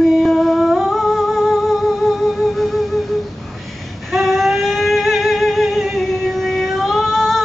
Leah. Leah.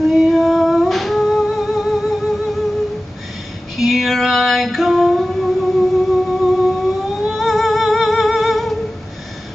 Leah. Here I go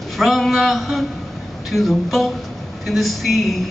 from the hut to the boat to the sea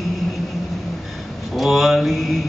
for Leah.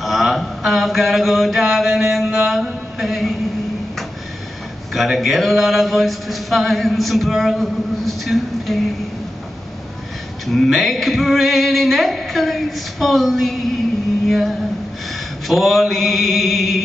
Leah. I've gotta go diving in the bay. Gotta get a lot of oysters, find some pearls today. To make a pretty necklace for Leah, for Leah.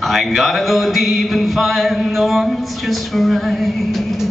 I gotta go deep and find the ones just right.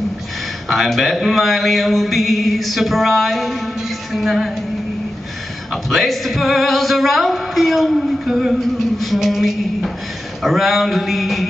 I bet my Leah will be surprised tonight. Place the pearls around the only girl for me, around Leah.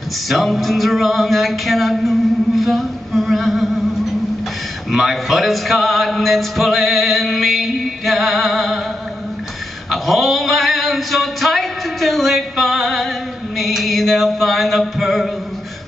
But something's wrong, I cannot move around. My foot is caught and it's pulling me down. I hold my hands so tight until they find me. They'll find the pearl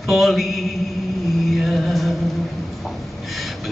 for Leah.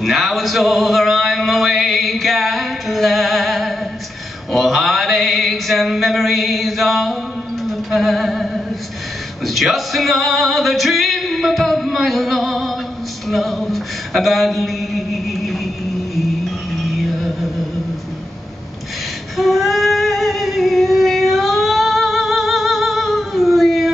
Now it's over, I'm awake at last. All heartaches and memories of the past was just another dream about my lost love, about Leah.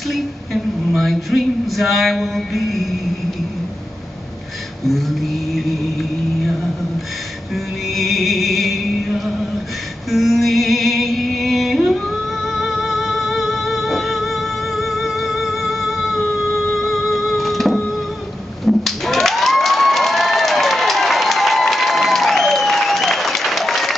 Sleep in my dreams I will be. Leah, Leah,